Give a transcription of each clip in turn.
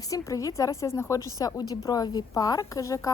Всім привіт! Зараз я знаходжуся у Діброві парк ЖК.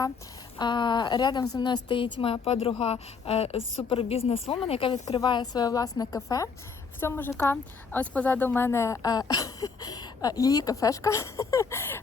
Рядом зі мною стоїть моя подруга е, супербізнес-вумен, яка відкриває своє власне кафе в цьому ЖК. Ось позаду мене е, її кафешка.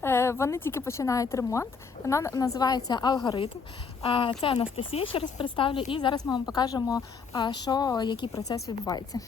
Е, Вони тільки починають ремонт. Вона називається Алгоритм. Це Анастасія, ще раз представлю, і зараз ми вам покажемо, що який процес відбувається.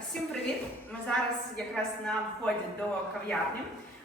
Всім привіт! Ми зараз якраз на вході до кав'ярні.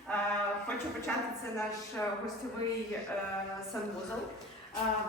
Е, Хочу почати це наш е, гостьовий е, санвузол.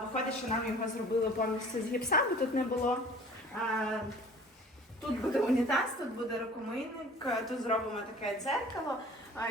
Виходить, що нам його зробили повністю з гіпса, бо тут не було. Тут буде унітаз, тут буде рукомийник, тут зробимо таке дзеркало.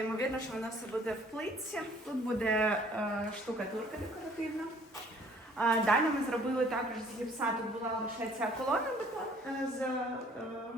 Ймовірно, що воно все буде в плитці. Тут буде штукатурка декоративна. Далі ми зробили також з гіпса, тут була лише ця колона е, з е,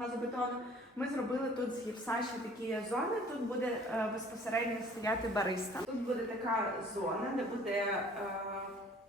газобетону. Ми зробили тут з гіпса ще такі зони. Тут буде е, безпосередньо стояти бариста. Тут буде така зона, де буде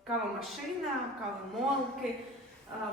кавомашина, кавомолки,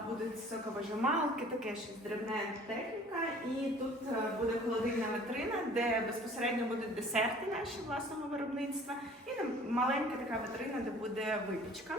будуть соковижималки, таке щось дрібне техніка. І тут буде холодильна витрина, де безпосередньо будуть десерти наші власного виробництва. І маленька така витрина, де буде випічка.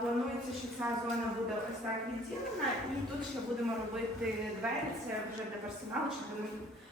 Планується, що ця зона буде ось так відділена, і тут ще будемо робити двері. Це вже для персоналу, щоб вони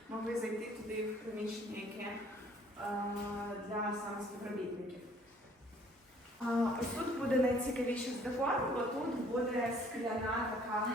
могли зайти туди в приміщення, яке для саме співробітників. Ось тут буде найцікавіше з декору, бо тут буде скляна така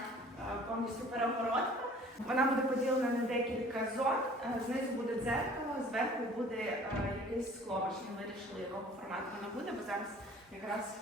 повністю перегородка. Вона буде поділена на декілька зон. Е, Знизу буде дзеркало, зверху буде е, якесь скло. Ми вирішили, якого формату воно буде, бо зараз якраз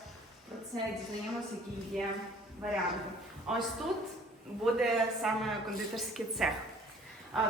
про це дізнаємося, які є варіанти. Ось тут буде саме кондитерський цех.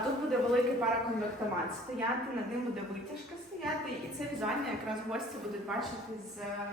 Тут буде великий параконвектомат стояти, над ним буде витяжка стояти, і це візуально якраз гості будуть бачити з е,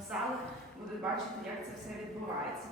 зали, будуть бачити, як це все відбувається.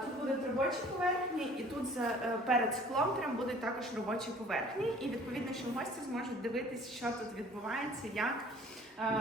Тут будуть робочі поверхні, і тут е, перед склом прям будуть також робочі поверхні. І відповідно, що гості зможуть дивитися, що тут відбувається, як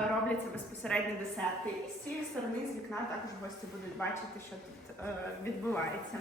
робляться безпосередньо десерти. І з цієї сторони з вікна також гості будуть бачити, що тут е, відбувається.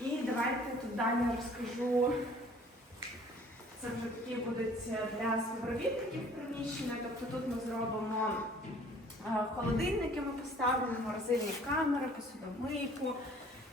І давайте тут далі розкажу. Це вже такі будуть для співробітників приміщення. Тобто тут ми зробимо е, холодильники, ми поставимо морозильні камери, посудомийку.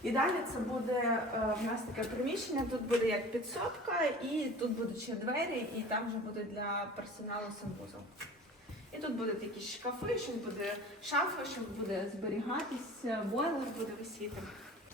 І далі це буде е, в нас таке приміщення. Тут буде як підсобка, і тут будуть ще двері, і там вже буде для персоналу санвузол. І тут будуть якісь шкафи, щось буде шафа, що буде зберігатися, бойлер буде висіти.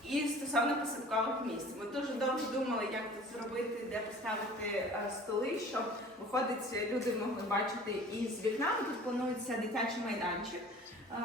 І стосовно посадкових місць, ми дуже довго думали, як тут зробити, де поставити е, столи, щоб виходить, люди могли бачити і з вікна. Тут планується дитячий майданчик е,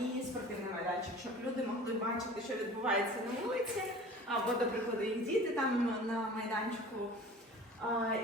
і спортивний майданчик, щоб люди могли бачити, що відбувається на вулиці, або, до прикладу, їх діти там на майданчику.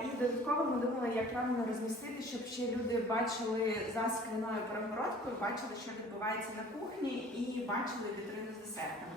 І додатково ми думали, як правильно розмістити, щоб ще люди бачили за скляною перегородкою, бачили, що відбувається на кухні, і бачили вітрину з десертами.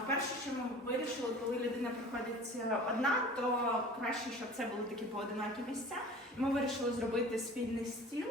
По-перше, що ми вирішили, коли людина приходить е, одна, то краще, щоб це були такі поодинокі місця. Ми вирішили зробити спільний стіл,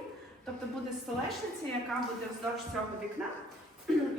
тобто буде столешниця, яка буде вздовж цього вікна.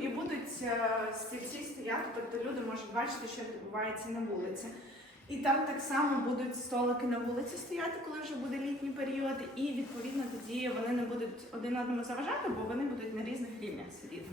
І будуть е, стільці стояти, тобто люди можуть бачити, що відбувається на вулиці. І там так само будуть столики на вулиці стояти, коли вже буде літній період, і відповідно тоді вони не будуть один одному заважати, бо вони будуть на різних рівнях сидіти.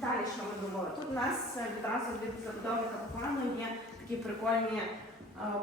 Далі що ми думали? Тут у нас е, відразу від забудовника плану є такі прикольні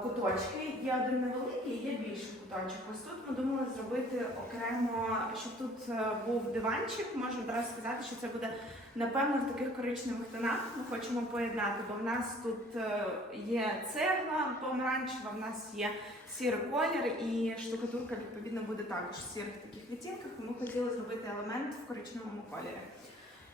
куточки. Є один невеликий, є більший куточок. Ось тут ми думали зробити окремо, щоб тут е, був диванчик. Можу одразу сказати, що це буде напевно в таких коричневих тонах. Ми хочемо поєднати, бо в нас тут е, є цегла помаранчева, в нас є сірий колір, і штукатурка відповідно буде також в сірих таких відтінках. Ми хотіли зробити елемент в коричневому кольорі.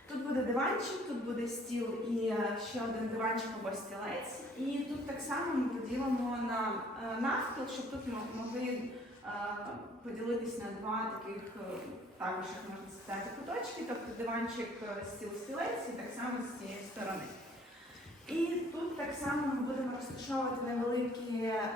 Тут буде диванчик, тут буде стіл і е, ще один диванчик або стілець. І тут так само ми поділимо на е, навпіл, щоб тут мо- могли е, поділитись на два таких, також як можна сказати, куточки, тобто диванчик, стіл, стілець, і так само з цієї сторони. І тут так само ми будемо розташовувати невеликі е,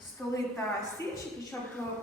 столи та стільчики, щоб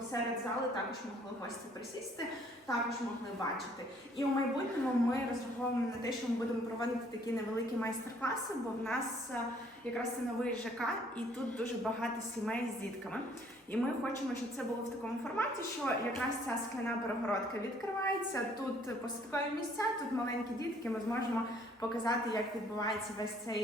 серед зали також могли гості присісти, також могли бачити. І у майбутньому ми розраховуємо на те, що ми будемо проводити такі невеликі майстер-класи, бо в нас е, якраз це новий ЖК, і тут дуже багато сімей з дітками. І ми хочемо, щоб це було в такому форматі, що якраз ця скляна перегородка відкривається. Тут посадкові місця, тут маленькі дітки. Ми зможемо показати, як відбувається весь цей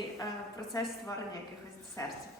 е, процес створення якихось десертів.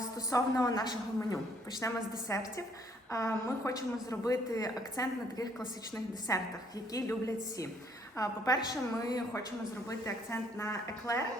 Стосовно нашого меню, почнемо з десертів. Ми хочемо зробити акцент на таких класичних десертах, які люблять всі. По-перше, ми хочемо зробити акцент на еклери,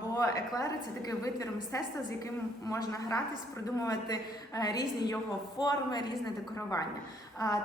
бо еклери це такий витвір мистецтва, з яким можна гратись, продумувати е, різні його форми, різне декорування.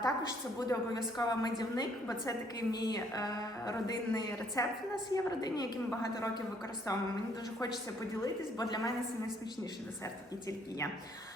Також це буде обов'язково медівник, бо це такий мій е, родинний рецепт. У нас є в родині, який ми багато років використовуємо. Мені дуже хочеться поділитись, бо для мене це найсмачніший десерт, який тільки є.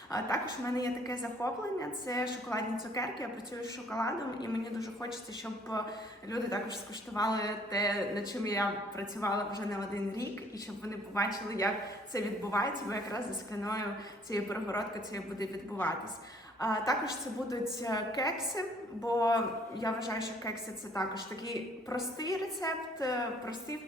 Також в мене є таке захоплення: це шоколадні цукерки. Я працюю з шоколадом, і мені дуже хочеться, щоб е, люди також скуштували те, над чим я працювала вже не один рік, і щоб вони побачили, як це відбувається, бо якраз за скляною цієї перегородки це буде відбуватись. Також це будуть е, кекси, бо я вважаю, що кекси це також такий простий рецепт, е, простий, в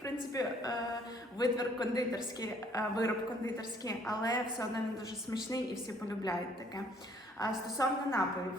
принципі, е, витвір кондитерський, вироб кондитерський, але все одно він дуже смачний і всі полюбляють таке. Стосовно напоїв.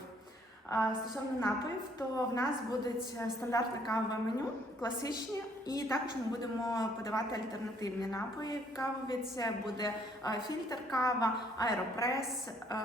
Стосовно напоїв, то в нас буде стандартне кавове меню, класичні, і також ми будемо подавати альтернативні напої кавові. Це буде е, фільтр кава, аеропрес, е,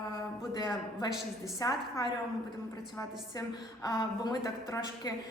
буде В60 Харіо. Ми будемо працювати з цим, е, бо ми так трошки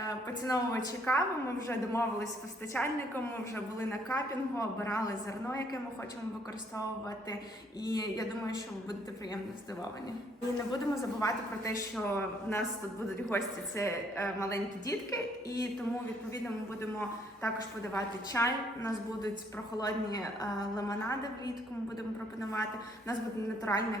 поціновувачі кави. Ми вже домовились з постачальником. Ми вже були на капінгу, обирали зерно, яке ми хочемо використовувати. І я думаю, що ви будете приємно здивовані. І не будемо забувати про те, що в нас тут будуть гості. Це маленькі дітки, і тому відповідно ми будемо також подавати чай. У нас будуть прохолодні е, лимонади влітку. Ми будемо пропонувати. У нас буде натуральне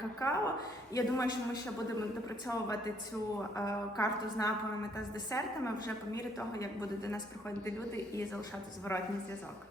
какао. Я думаю, що ми ще будемо допрацьовувати цю е, карту з напоями та з десертами вже по мірі того, як будуть до нас приходити люди і залишати зворотній зв'язок.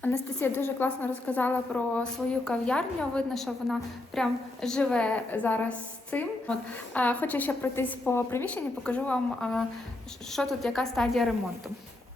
Анастасія дуже класно розказала про свою кав'ярню. Видно, що вона прям живе зараз з цим. От хочу ще пройтись по приміщенню, покажу вам, що тут, яка стадія ремонту.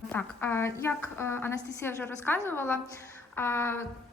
Так, як Анастасія вже розказувала,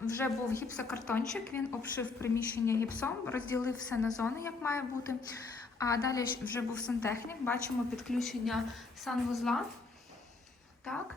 вже був гіпсокартончик, він обшив приміщення гіпсом, розділив все на зони, як має бути. А далі вже був сантехнік, бачимо підключення санвузла. Так.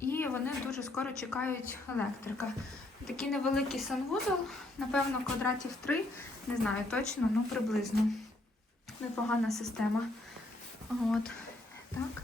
І вони дуже скоро чекають електрика. Такий невеликий санвузол, напевно, квадратів 3, не знаю точно, ну приблизно. Непогана система. От. Так.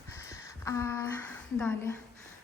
А, далі.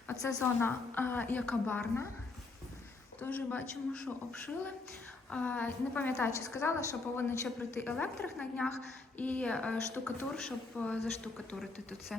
Оце зона, а, яка барна. Теж бачимо, що обшили. Не пам'ятаю, чи сказала, що повинен ще прийти електрик на днях і е, штукатур, щоб е, заштукатурити тут це.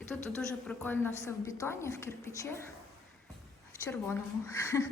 І тут дуже прикольно все в бетоні, в кирпичі, в червоному.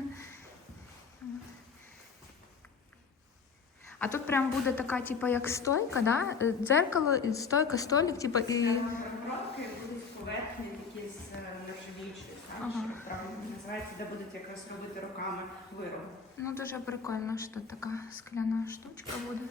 А тут прям буде така, типу, як стойка, да? Дзеркало, стойка, столик, типу, і. Перегородки будуть поверхні такі з е, нержавіючої, Ага. знаєш, як правильно називається, де будуть якраз робити руками вироби. Ну, дуже прикольно, що така скляна штучка буде.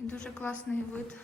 І дуже класний вид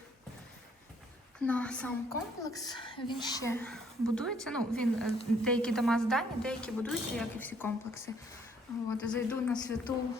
на сам комплекс. Він ще будується. Ну, він е, деякі дома здані, деякі будуються, як і всі комплекси. От, зайду на святу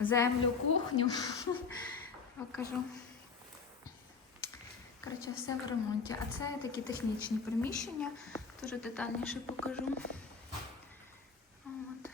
землю, кухню. Покажу. Коротше, все в ремонті. А це такі технічні приміщення. Дуже детальніше покажу. От.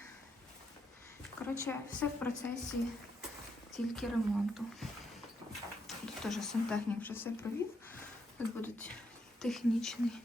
Коротше, все в процесі тільки ремонту. Тут теж сантехнік вже все провів. Тут будуть технічний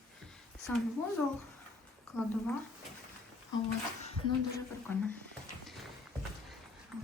санвузол, кладова. От. Ну, дуже прикольно. От.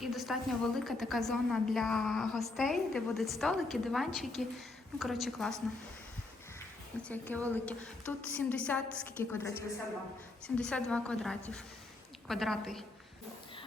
І достатньо велика така зона для гостей, де будуть столики, диванчики. Ну, коротше, класно. Ось яке велике. Тут 70, скільки квадратів? 52. 72 квадратів. Квадрати.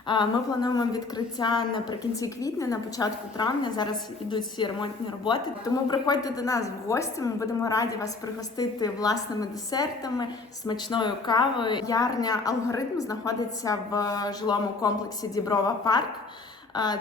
Ми плануємо відкриття наприкінці квітня, на початку травня. Зараз йдуть всі ремонтні роботи. Тому приходьте до нас в гості. Ми будемо раді вас пригостити власними десертами, смачною кавою. Ярня алгоритм знаходиться в жилому комплексі Діброва Парк.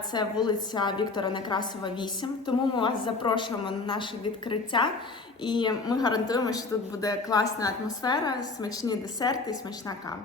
Це вулиця Віктора Некрасова, 8. Тому ми вас запрошуємо на наше відкриття. І ми гарантуємо, що тут буде класна атмосфера, смачні десерти смачна кава.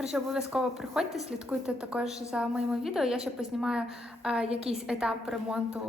Коротше, обов'язково приходьте, слідкуйте також за моїми відео. Я ще познімаю е, якийсь етап ремонту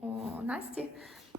у Насті.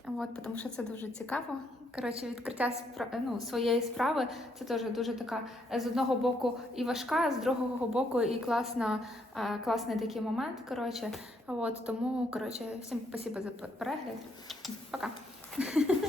От, тому що це дуже цікаво. Коротше, відкриття спра- ну, своєї справи це теж дуже така е, з одного боку і важка, з другого боку і класна, е, класний такий момент. Коротше, от, тому коротше, всім спасибо за перегляд. Пока.